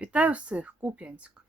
Вітаю всіх, Куп'янськ.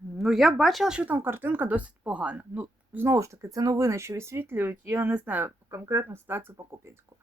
Ну, я бачила, що там картинка досить погана. Ну, знову ж таки, це новини, що висвітлюють, я не знаю конкретну ситуацію по Куп'янську.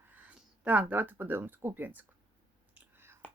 Так, давайте подивимось. Куп'янськ.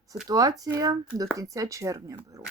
Ситуація до кінця червня беру.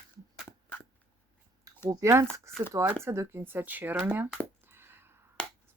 Куп'янськ, ситуація до кінця червня.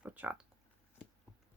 Спочатку.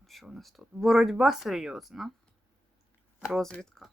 Що у нас тут? Боротьба серйозна. Розвідка.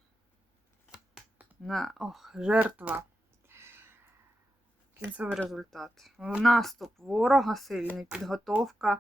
На... Ох, жертва. Кінцевий результат. Наступ ворога сильний, підготовка.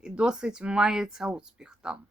І досить мається успіх там.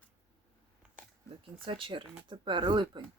До кінця червня. Тепер липень.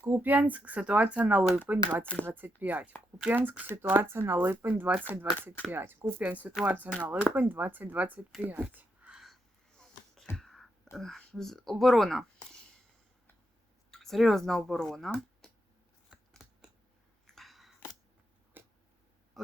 Куп'янськ ситуація на липень 2025. Куп'янськ ситуація на липень 2025. Куп'янськ ситуація на липень 2025. Е, Оборона. Серйозна оборона.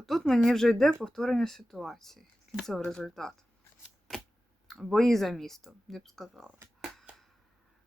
Отут мені вже йде повторення ситуації. Кінцевий результат. Бої за місто, я б сказала.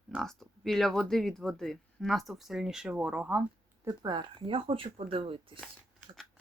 Наступ. Біля води від води. Наступ сильніше ворога. Тепер я хочу подивитись.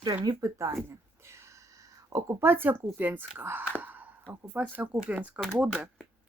Прямі питання. Окупація Куп'янська. Окупація Куп'янська буде.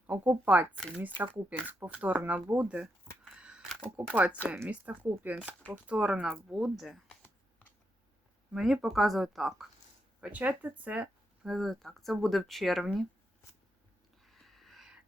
Окупація міста Куп'янськ повторна буде. Окупація міста Куп'янськ повторна буде. Мені показує так. Почайте це показує так. Це буде в червні.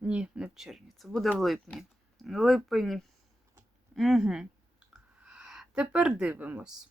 Ні, не в червні. Це буде в липні. Липень. Угу. Тепер дивимось.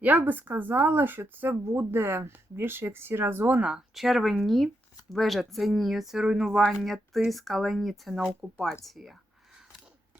Я би сказала, що це буде більше як сіра зона. Червень ні. Вежа це ні, це руйнування, тиск, але ні, це на окупація.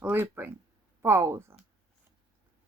Липень. Пауза.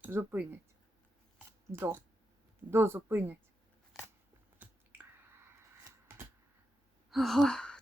Зупинять. До. До зупинять.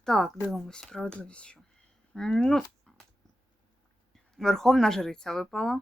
Так, дивимось, справедливість що. Ну, Верховна жриця випала.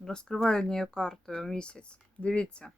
Розкриваю однією картою місяць. Дивіться.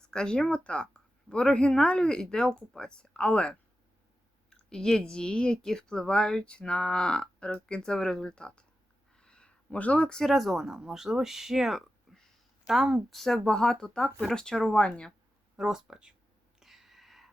Скажімо так, в оригіналі йде окупація, але є дії, які впливають на кінцевий результат. Можливо, ксіразона, можливо, ще там все багато так, розчарування, розпач.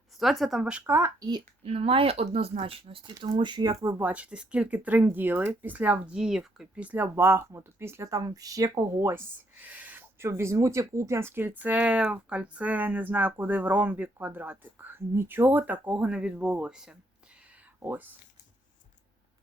Ситуація там важка і немає однозначності, тому що, як ви бачите, скільки тренділи після Авдіївки, після Бахмуту, після там ще когось, що візьмуть і Куп'янськ кільце, в кольце, не знаю куди, в ромбік, квадратик. Нічого такого не відбулося. Ось.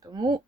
Тому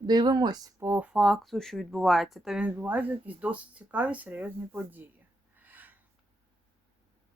дивимось по факту, що відбувається. Та відбуваються якісь досить цікаві серйозні події.